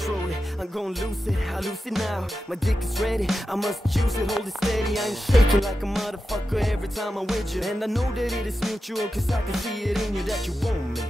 control it, I'm gonna lose it, I lose it now. My dick is ready, I must juice it, hold it steady. I ain't shaking like a motherfucker every time I'm with you And I know that it is mutual, cause I can see it in you that you want me.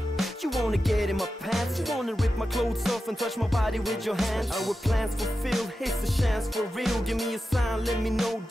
You wanna get in my pants, you wanna rip my clothes off and touch my body with your hands. Our plans fulfilled, it's a chance for real. Give me a sign, let me know,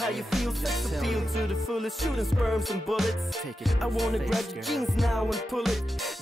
how you feel. Sex appeal to the fullest, shooting sperms and bullets. Take it. I wanna grab your jeans now and pull it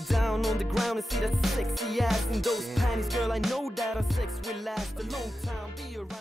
down on the ground and see that sexy ass in those panties, girl. I know that our sex will last a long time. Be around for a couple.